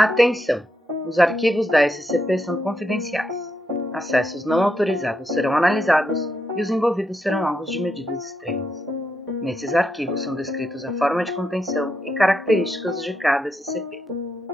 Atenção! Os arquivos da SCP são confidenciais. Acessos não autorizados serão analisados e os envolvidos serão alvos de medidas extremas. Nesses arquivos são descritos a forma de contenção e características de cada SCP.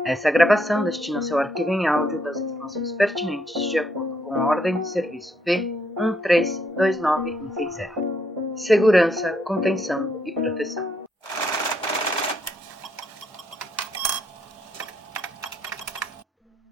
Essa gravação destina-se ao arquivo em áudio das informações pertinentes de acordo com a ordem de serviço P1329-0. Segurança, contenção e proteção.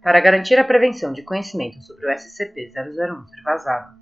Para garantir a prevenção de conhecimento sobre o SCP-001 ser vazado,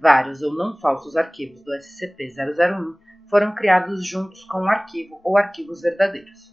vários ou não falsos arquivos do SCP-001 foram criados juntos com o arquivo ou arquivos verdadeiros.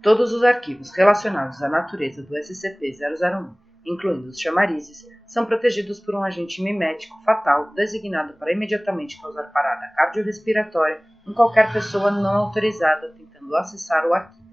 Todos os arquivos relacionados à natureza do SCP-001, incluindo os chamarizes, são protegidos por um agente mimético fatal designado para imediatamente causar parada cardiorrespiratória em qualquer pessoa não autorizada tentando acessar o arquivo.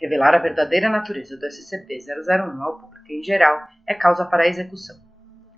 Revelar a verdadeira natureza do SCP-001 ao público em geral é causa para a execução.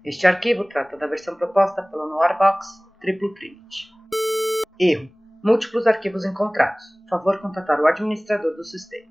Este arquivo trata da versão proposta pela Noirbox Triple Trinity. Erro. Múltiplos arquivos encontrados. Favor contatar o administrador do sistema.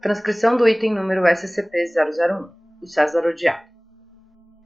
Transcrição do item número SCP-001, o César odiado.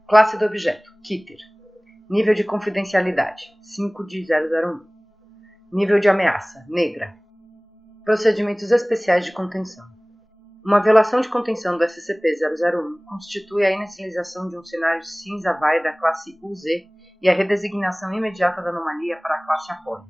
Classe do objeto, Kitter. Nível de confidencialidade, 5 de 001. Nível de ameaça, negra. Procedimentos especiais de contenção. Uma violação de contenção do SCP-001 constitui a inicialização de um cenário cinza-vai da classe UZ e a redesignação imediata da anomalia para a classe Apollo.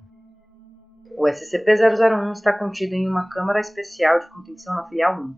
O SCP-001 está contido em uma câmara especial de contenção na filial 1.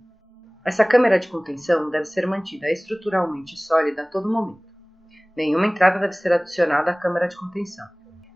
Essa câmara de contenção deve ser mantida estruturalmente sólida a todo momento. Nenhuma entrada deve ser adicionada à câmara de contenção,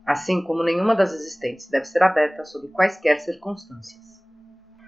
assim como nenhuma das existentes deve ser aberta sob quaisquer circunstâncias.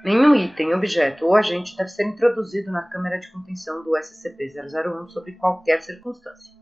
Nenhum item, objeto ou agente deve ser introduzido na câmara de contenção do SCP-001 sob qualquer circunstância.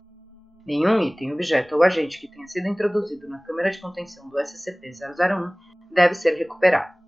Nenhum item, objeto ou agente que tenha sido introduzido na câmara de contenção do SCP-001 deve ser recuperado.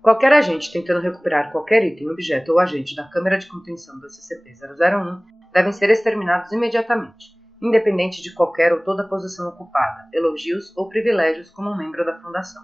Qualquer agente tentando recuperar qualquer item, objeto ou agente da câmara de contenção do SCP-001 devem ser exterminados imediatamente, independente de qualquer ou toda posição ocupada, elogios ou privilégios como membro da Fundação.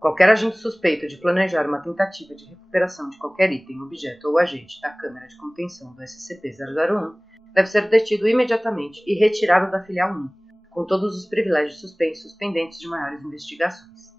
Qualquer agente suspeito de planejar uma tentativa de recuperação de qualquer item, objeto ou agente da câmara de contenção do SCP-001 deve ser detido imediatamente e retirado da filial 1, com todos os privilégios suspensos pendentes de maiores investigações.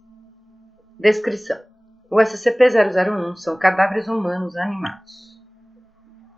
Descrição: O SCP-001 são cadáveres humanos animados.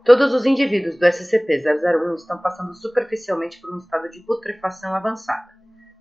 Todos os indivíduos do SCP-001 estão passando superficialmente por um estado de putrefação avançada.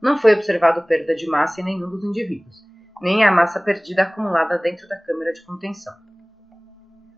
Não foi observado perda de massa em nenhum dos indivíduos, nem a massa perdida acumulada dentro da câmara de contenção.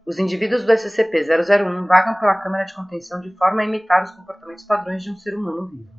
Os indivíduos do SCP-001 vagam pela câmara de contenção de forma a imitar os comportamentos padrões de um ser humano vivo.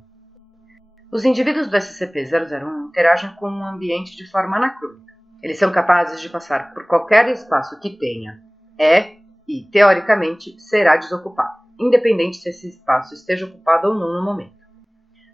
Os indivíduos do SCP-001 interagem com o ambiente de forma anacrônica. Eles são capazes de passar por qualquer espaço que tenha, é e, teoricamente, será desocupado, independente se esse espaço esteja ocupado ou não no momento.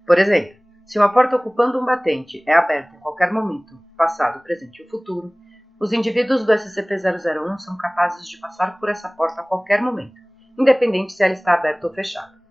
Por exemplo, se uma porta ocupando um batente é aberta em qualquer momento, passado, presente ou futuro, os indivíduos do SCP-001 são capazes de passar por essa porta a qualquer momento, independente se ela está aberta ou fechada.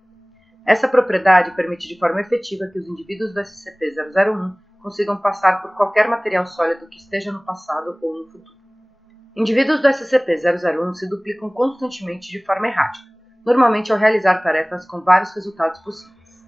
Essa propriedade permite de forma efetiva que os indivíduos do SCP-001 consigam passar por qualquer material sólido que esteja no passado ou no futuro. Indivíduos do SCP-001 se duplicam constantemente de forma errática, normalmente ao realizar tarefas com vários resultados possíveis.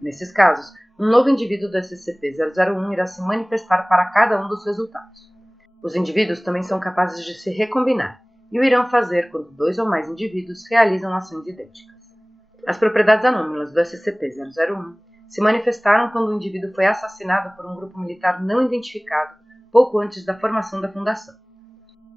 Nesses casos, um novo indivíduo do SCP-001 irá se manifestar para cada um dos resultados. Os indivíduos também são capazes de se recombinar e o irão fazer quando dois ou mais indivíduos realizam ações idênticas. As propriedades anômalas do SCP-001 se manifestaram quando o indivíduo foi assassinado por um grupo militar não identificado pouco antes da formação da fundação.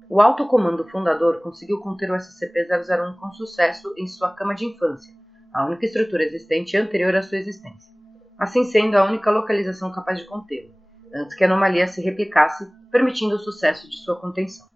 O alto comando fundador conseguiu conter o SCP-001 com sucesso em sua cama de infância, a única estrutura existente anterior à sua existência, assim sendo a única localização capaz de contê-lo antes que a anomalia se replicasse, permitindo o sucesso de sua contenção.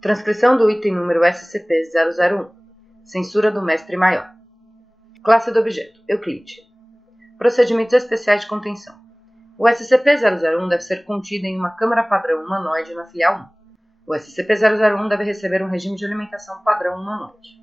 Transcrição do item número SCP-001 Censura do Mestre Maior Classe do objeto Euclide Procedimentos especiais de contenção O SCP-001 deve ser contido em uma câmara padrão humanoide na filial 1. O SCP-001 deve receber um regime de alimentação padrão humanoide.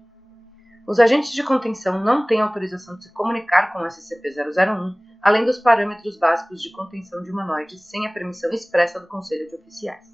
Os agentes de contenção não têm autorização de se comunicar com o SCP-001 além dos parâmetros básicos de contenção de humanoides sem a permissão expressa do Conselho de Oficiais.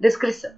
Descrição: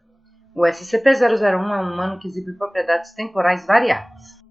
O SCP-001 é um humano que exibe propriedades temporais variáveis.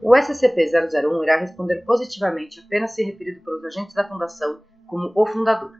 O SCP-001 irá responder positivamente apenas se referido pelos agentes da Fundação como o fundador.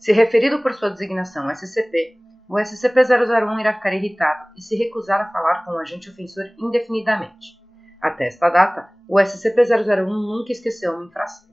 Se referido por sua designação SCP, o SCP-001 irá ficar irritado e se recusar a falar com o agente ofensor indefinidamente. Até esta data, o SCP-001 nunca esqueceu uma infração.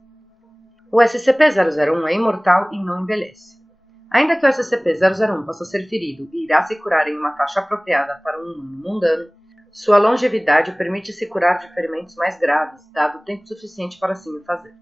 O SCP-001 é imortal e não envelhece. Ainda que o SCP-001 possa ser ferido e irá se curar em uma taxa apropriada para um humano mundano, sua longevidade permite se curar de ferimentos mais graves, dado tempo suficiente para assim o fazer.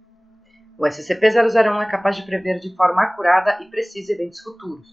O SCP-001 é capaz de prever de forma acurada e precisa eventos futuros.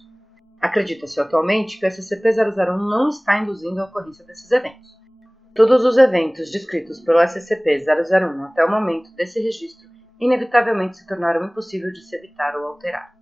Acredita-se atualmente que o SCP-001 não está induzindo a ocorrência desses eventos. Todos os eventos descritos pelo SCP-001 até o momento desse registro inevitavelmente se tornaram impossível de se evitar ou alterar.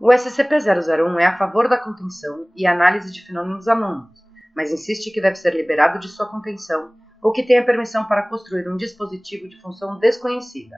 O SCP-001 é a favor da contenção e análise de fenômenos anômalos, mas insiste que deve ser liberado de sua contenção ou que tenha permissão para construir um dispositivo de função desconhecida.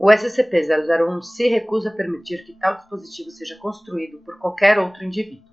O SCP-001 se recusa a permitir que tal dispositivo seja construído por qualquer outro indivíduo.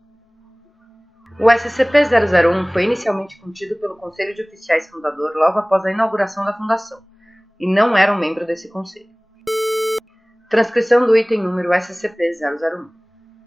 O SCP-001 foi inicialmente contido pelo Conselho de Oficiais Fundador logo após a inauguração da Fundação, e não era um membro desse conselho. Transcrição do item número SCP-001.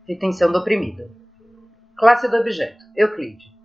Retenção do oprimido. Classe do objeto: Euclide.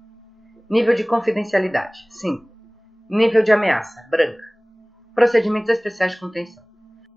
Nível de confidencialidade: 5. Nível de ameaça: branca. Procedimentos especiais de contenção.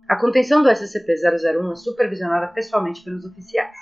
A contenção do SCP-001 é supervisionada pessoalmente pelos oficiais.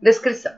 Descrição: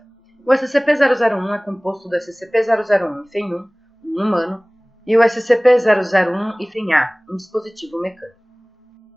O SCP-001 é composto do SCP-001 FEN-1, um humano, e o SCP-001 e FEN-A, um dispositivo mecânico.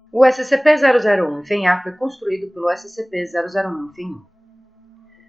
O SCP-001 FEN-A foi construído pelo SCP-001 FEN-1.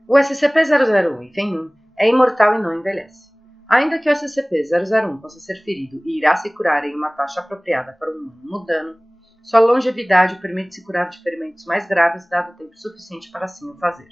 O SCP-001 FEN-1 é imortal e não envelhece. Ainda que o SCP-001 possa ser ferido e irá se curar em uma taxa apropriada para um humano mudano, sua longevidade permite se curar de ferimentos mais graves dado tempo suficiente para assim o fazer.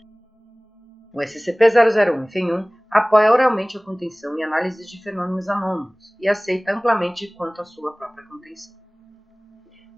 O SCP-001 FEN-1 apoia oralmente a contenção e análise de fenômenos anômalos e aceita amplamente quanto à sua própria contenção.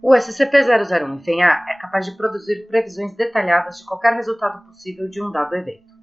O SCP-001 FEN-A é capaz de produzir previsões detalhadas de qualquer resultado possível de um dado evento.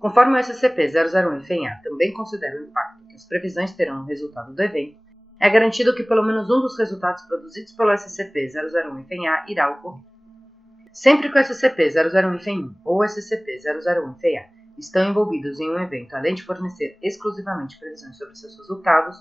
Conforme o SCP-001 FEN-A também considera o impacto que as previsões terão no resultado do evento, é garantido que pelo menos um dos resultados produzidos pelo SCP-001 FEN-A irá ocorrer. Sempre que o SCP-001 FEN-1 ou o SCP-001 FEN-A estão envolvidos em um evento, além de fornecer exclusivamente previsões sobre seus resultados,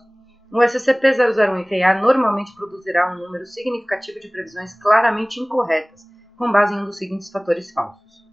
o SCP-001 FEN-A normalmente produzirá um número significativo de previsões claramente incorretas, com base em um dos seguintes fatores falsos.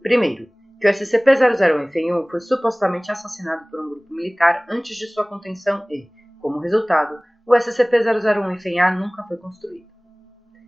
Primeiro, que o SCP-001 FEN-1 foi supostamente assassinado por um grupo militar antes de sua contenção e, como resultado, o SCP-001 FEN-A nunca foi construído.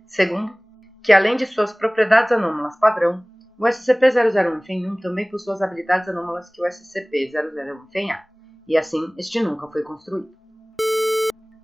Segundo, que além de suas propriedades anômalas padrão, o SCP-001 FEN-1 também possui as habilidades anômalas que o SCP-001 FEN-A, e assim este nunca foi construído.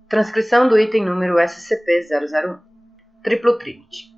Transcrição do item número SCP-001 Triplo Trinity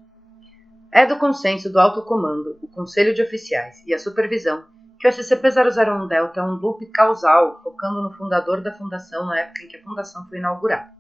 É do consenso do Alto Comando, o Conselho de Oficiais e a Supervisão que o SCP-001 Delta é um loop causal, focando no fundador da Fundação na época em que a Fundação foi inaugurada.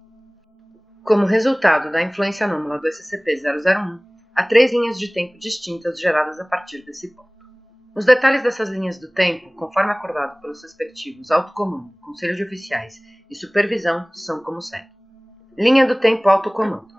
Como resultado da influência anômala do SCP-001, há três linhas de tempo distintas geradas a partir desse ponto. Os detalhes dessas linhas do tempo, conforme acordado pelos respectivos Alto Comando, Conselho de Oficiais e Supervisão, são como segue. Linha do tempo Alto Comando.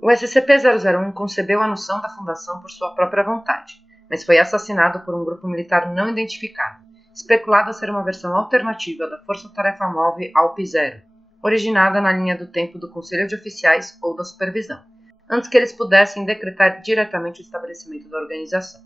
O SCP-001 concebeu a noção da Fundação por sua própria vontade, mas foi assassinado por um grupo militar não identificado, especulado a ser uma versão alternativa da Força Tarefa Móvel ALP-0, originada na linha do tempo do Conselho de Oficiais ou da Supervisão, antes que eles pudessem decretar diretamente o estabelecimento da organização.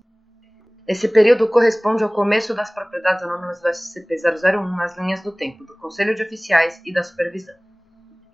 Esse período corresponde ao começo das propriedades anônimas do SCP-001 nas linhas do tempo do Conselho de Oficiais e da Supervisão.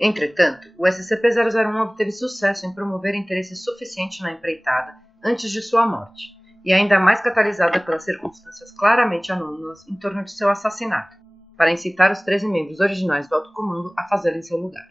Entretanto, o SCP-001 obteve sucesso em promover interesse suficiente na empreitada antes de sua morte, e ainda mais catalisada pelas circunstâncias claramente anônimas em torno de seu assassinato, para incitar os 13 membros originais do Alto Comando a fazê-lo em seu lugar.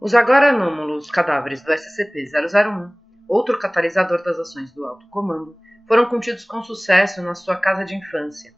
Os agora anômalos cadáveres do SCP-001, outro catalisador das ações do Alto Comando, foram contidos com sucesso na sua casa de infância,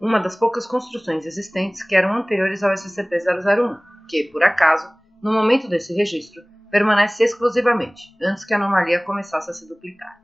uma das poucas construções existentes que eram anteriores ao SCP-001, que, por acaso, no momento desse registro, permanece exclusivamente, antes que a anomalia começasse a se duplicar.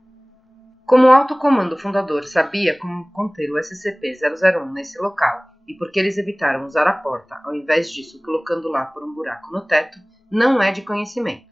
Como o alto comando fundador sabia como conter o SCP-001 nesse local e porque eles evitaram usar a porta ao invés disso colocando lá por um buraco no teto, não é de conhecimento.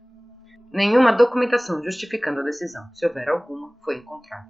Nenhuma documentação justificando a decisão, se houver alguma, foi encontrada.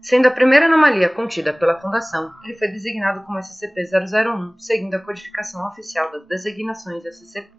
Sendo a primeira anomalia contida pela Fundação, ele foi designado como SCP-001, seguindo a codificação oficial das designações SCP.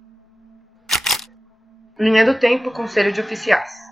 Linha do Tempo Conselho de Oficiais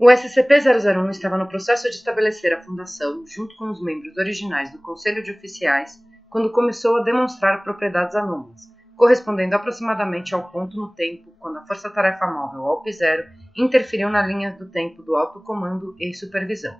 O SCP-001 estava no processo de estabelecer a Fundação, junto com os membros originais do Conselho de Oficiais, quando começou a demonstrar propriedades anômalas, correspondendo aproximadamente ao ponto no tempo quando a Força Tarefa Móvel ALP-0 interferiu na linha do tempo do alto comando e supervisão.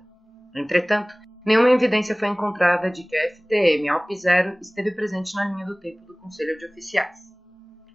Entretanto, nenhuma evidência foi encontrada de que a FTM ALP-0 esteve presente na linha do tempo do Conselho de Oficiais.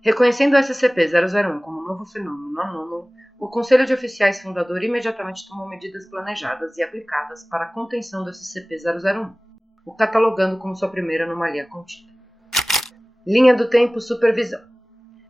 Reconhecendo o SCP-001 como um novo fenômeno anômalo, o Conselho de Oficiais fundador imediatamente tomou medidas planejadas e aplicadas para a contenção do SCP-001, o catalogando como sua primeira anomalia contida. Linha do Tempo Supervisão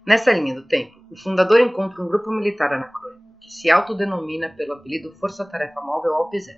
Nessa linha do tempo, o fundador encontra um grupo militar anacrônico que se autodenomina pelo apelido Força Tarefa Móvel ALP-0.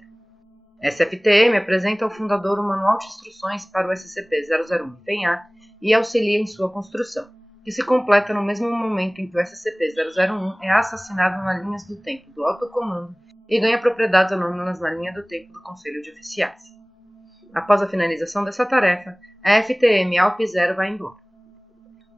SFTM apresenta ao fundador um manual de instruções para o SCP-001 empenhar e auxilia em sua construção, que se completa no mesmo momento em que o SCP-001 é assassinado nas linhas do tempo do alto comando e ganha propriedades anômalas na linha do tempo do Conselho de Oficiais. Após a finalização dessa tarefa, a FTM ALP-0 vai embora.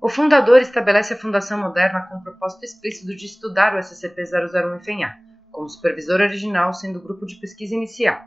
O fundador estabelece a Fundação Moderna com o propósito explícito de estudar o SCP-001 em FENHA, como supervisor original sendo o grupo de pesquisa inicial,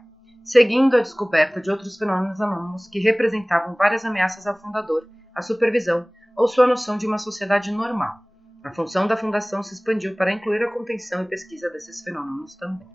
seguindo a descoberta de outros fenômenos anômalos que representavam várias ameaças ao fundador, à supervisão ou sua noção de uma sociedade normal. A função da fundação se expandiu para incluir a contenção e pesquisa desses fenômenos também.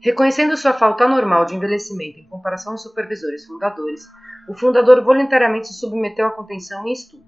Reconhecendo sua falta anormal de envelhecimento em comparação aos supervisores fundadores, o fundador voluntariamente se submeteu à contenção e estudo.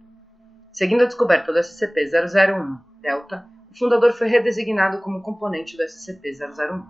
Seguindo a descoberta do SCP-001 Delta, o fundador foi redesignado como componente do SCP-001.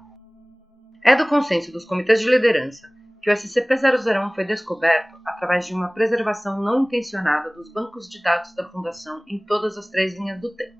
É do consenso dos comitês de liderança que o SCP-001 foi descoberto através de uma preservação não intencionada dos bancos de dados da Fundação em todas as três linhas do tempo.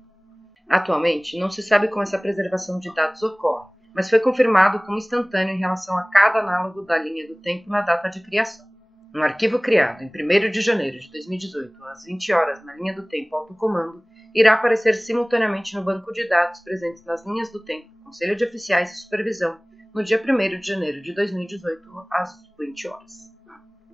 Atualmente, não se sabe como essa preservação de dados ocorre, mas foi confirmado como instantâneo em relação a cada análogo da linha do tempo na data de criação. Um arquivo criado em 1 de janeiro de 2018, às 20 horas, na linha do tempo alto comando, irá aparecer simultaneamente no banco de dados presentes nas linhas do tempo, Conselho de Oficiais e Supervisão, no dia 1 de janeiro de 2018, às 20 horas.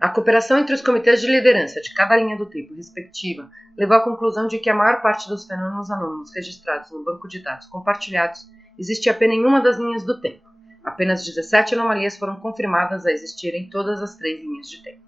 A cooperação entre os comitês de liderança de cada linha do tempo respectiva levou à conclusão de que a maior parte dos fenômenos anômalos registrados no banco de dados compartilhados existe apenas em uma das linhas do tempo. Apenas 17 anomalias foram confirmadas a existir em todas as três linhas de tempo.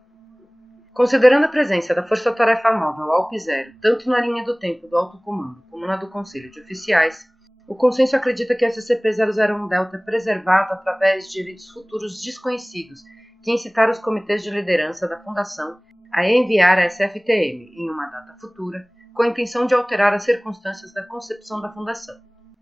Considerando a presença da Força Tarefa Móvel ALP-0 tanto na linha do tempo do alto comando como na do Conselho de Oficiais, o consenso acredita que a SCP-001 Delta é preservado através de eventos futuros desconhecidos que incitaram os comitês de liderança da Fundação a enviar a SFTM em uma data futura com a intenção de alterar as circunstâncias da concepção da Fundação,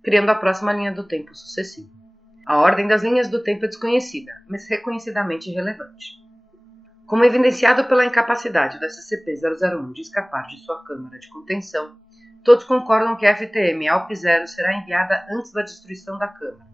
criando a próxima linha do tempo sucessiva. A ordem das linhas do tempo é desconhecida, mas reconhecidamente relevante. Como evidenciado pela incapacidade da SCP-001 de escapar de sua câmara de contenção, Todos concordam que a FTM ALP-0 será enviada antes da destruição da Câmara.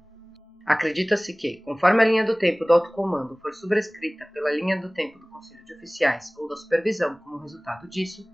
Acredita-se que, conforme a linha do tempo do alto comando for sobrescrita pela linha do tempo do Conselho de Oficiais ou da Supervisão como resultado disso,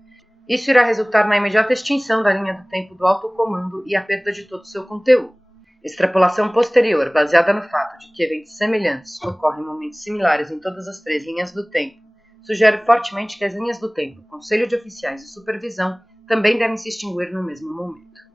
isso irá resultar na imediata extinção da linha do tempo do alto comando e a perda de todo o seu conteúdo. Extrapolação posterior, baseada no fato de que eventos semelhantes ocorrem em momentos similares em todas as três linhas do tempo, sugere fortemente que as linhas do tempo, Conselho de Oficiais e Supervisão também devem se extinguir no mesmo momento.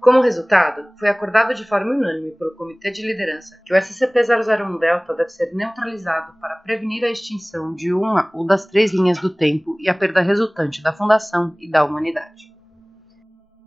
Como resultado, foi acordado de forma unânime pelo Comitê de Liderança que o SCP-001 Delta deve ser neutralizado para prevenir a extinção de uma ou das três linhas do tempo e a perda resultante da Fundação e da humanidade.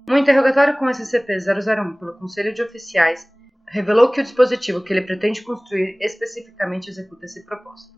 Um interrogatório com o SCP-001 pelo Conselho de Oficiais revelou que o dispositivo que ele pretende construir especificamente executa esse propósito.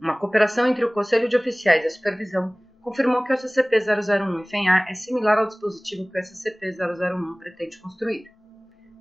Uma cooperação entre o Conselho de Oficiais e a Supervisão confirmou que o SCP-001 em FENHA é similar ao dispositivo que o SCP-001 pretende construir.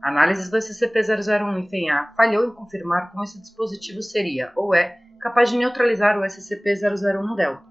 A análise do SCP-001 em FENHA falhou em confirmar como esse dispositivo seria, ou é, capaz de neutralizar o SCP-001 Delta.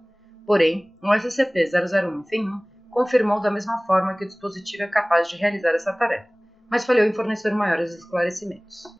Porém, o SCP-001 em FEN1 confirmou da mesma forma que o dispositivo é capaz de realizar essa tarefa, mas falhou em fornecer maiores esclarecimentos.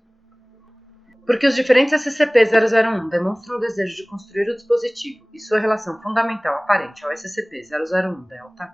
Porque os diferentes SCP-001 demonstram o desejo de construir o dispositivo e sua relação fundamental aparente ao SCP-001-Delta,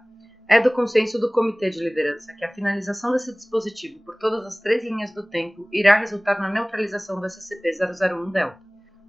é do consenso do Comitê de Liderança que a finalização desse dispositivo por todas as três linhas do tempo irá resultar na neutralização do SCP-001-Delta,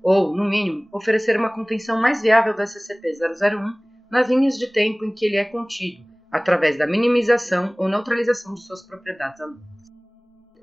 ou, no mínimo, oferecer uma contenção mais viável do SCP-001 nas linhas de tempo em que ele é contido, através da minimização ou neutralização de suas propriedades anômalas.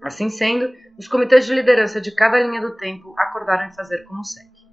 Assim sendo, os comitês de liderança de cada linha do tempo acordaram em fazer como segue.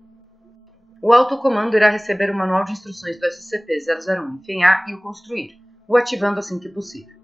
O alto comando irá receber o manual de instruções do SCP-001 em FENHA e o construir, o ativando assim que possível.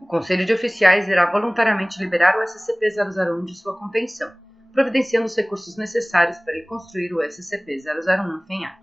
O Conselho de Oficiais irá voluntariamente liberar o SCP-001 de sua contenção, providenciando os recursos necessários para ele construir o SCP-001 em FENHA.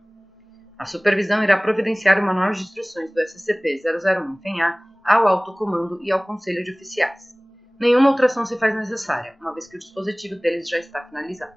A supervisão irá providenciar o manual de instruções do SCP-001 em FENHA ao alto comando e ao Conselho de Oficiais. Nenhuma outra ação se faz necessária, uma vez que o dispositivo deles já está finalizado.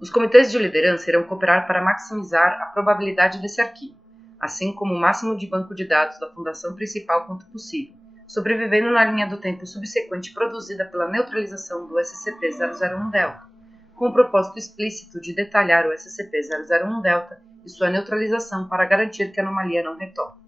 Os comitês de liderança irão cooperar para maximizar a probabilidade desse arquivo, assim como o máximo de banco de dados da fundação principal quanto possível, sobrevivendo na linha do tempo subsequente produzida pela neutralização do SCP-001-Delta, com o propósito explícito de detalhar o SCP-001-Delta e sua neutralização para garantir que a anomalia não retorne.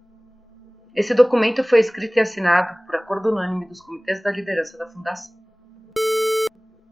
Esse documento foi escrito e assinado por acordo unânime dos comitês da liderança da Fundação.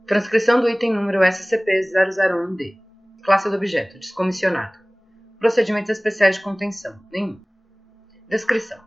Transcrição do item número SCP-001-D. Classe do objeto: Descomissionado. Procedimentos especiais de contenção: Nenhum. Descrição: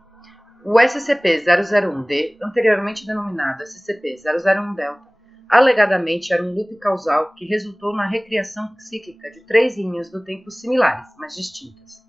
O SCP-001-D, anteriormente denominado SCP-001-Delta, alegadamente era um loop causal que resultou na recriação cíclica de três linhas do tempo similares, mas distintas.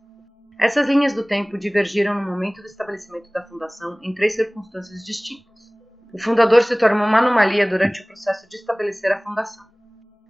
Essas linhas do tempo divergiram no momento do estabelecimento da fundação em três circunstâncias distintas. O fundador se tornou uma anomalia durante o processo de estabelecer a fundação.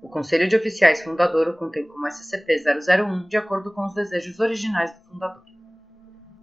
O Conselho de Oficiais Fundador o contém como SCP-001 de acordo com os desejos originais do fundador.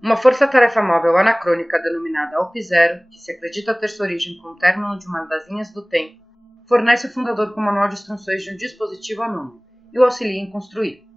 Uma força-tarefa móvel anacrônica denominada ALP-0, que se acredita ter sua origem com o término de uma das linhas do tempo, fornece o fundador com o manual de instruções de um dispositivo anônimo e o auxilia em construí-lo.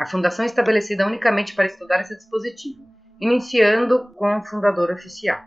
A fundação é estabelecida unicamente para estudar esse dispositivo, iniciando com o fundador oficial.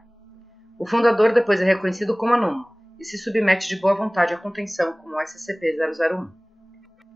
O fundador depois é reconhecido como anônimo e se submete de boa vontade à contenção como o SCP-001.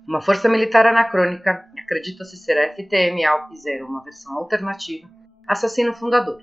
Uma força militar anacrônica, acredita-se ser a FTM-ALP-0, uma versão alternativa, assassina o fundador.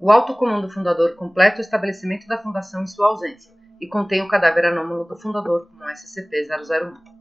O alto comando do fundador completa o estabelecimento da fundação em sua ausência e contém o cadáver anômalo do fundador como SCP-001.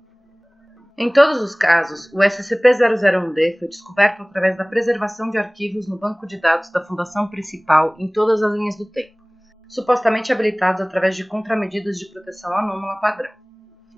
Em todos os casos, o SCP-001-D foi descoberto através da preservação de arquivos no banco de dados da Fundação Principal em todas as linhas do tempo, supostamente habilitados através de contramedidas de proteção anômala padrão.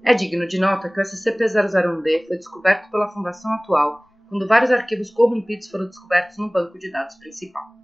É digno de nota que o SCP-001-D foi descoberto pela Fundação atual quando vários arquivos corrompidos foram descobertos no banco de dados principal.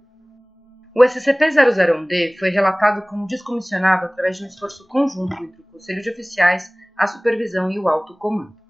O SCP-001-D foi relatado como descomissionado através de um esforço conjunto entre o Conselho de Oficiais, a Supervisão e o Alto Comando.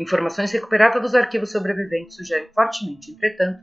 Informações recuperadas dos arquivos sobreviventes sugerem fortemente, entretanto,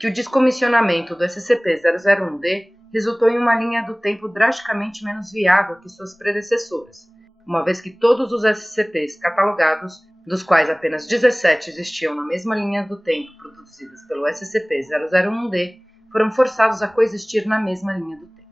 que o descomissionamento do SCP-001-D resultou em uma linha do tempo drasticamente menos viável que suas predecessoras, uma vez que todos os SCPs catalogados, dos quais apenas 17 existiam na mesma linha do tempo produzidas pelo SCP-001-D, foram forçados a coexistir na mesma linha do tempo.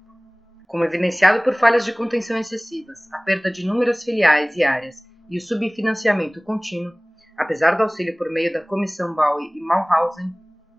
Como evidenciado por falhas de contenção excessivas, a perda de inúmeras filiais e áreas e o subfinanciamento contínuo, apesar do auxílio por meio da Comissão Bowie e Malhausen,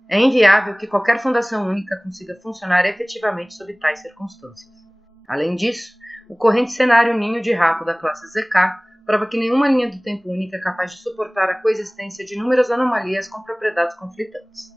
é inviável que qualquer fundação única consiga funcionar efetivamente sob tais circunstâncias. Além disso, o corrente cenário ninho de rato da classe ZK prova que nenhuma linha do tempo única é capaz de suportar a coexistência de inúmeras anomalias com propriedades conflitantes.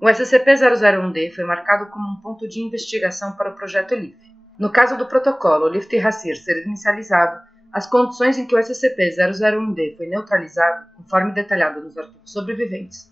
O SCP-001-D foi marcado como um ponto de investigação para o projeto LIF. No caso do protocolo Lift-Rassir ser inicializado, as condições em que o SCP-001-D foi neutralizado, conforme detalhado nos arquivos sobreviventes,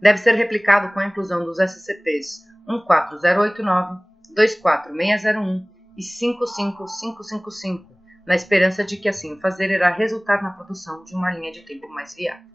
deve ser replicado com a inclusão dos SCPs 14089, 24601 e 55555, na esperança de que assim o fazer irá resultar na produção de uma linha de tempo mais viável.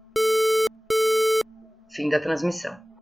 Fim da transmissão.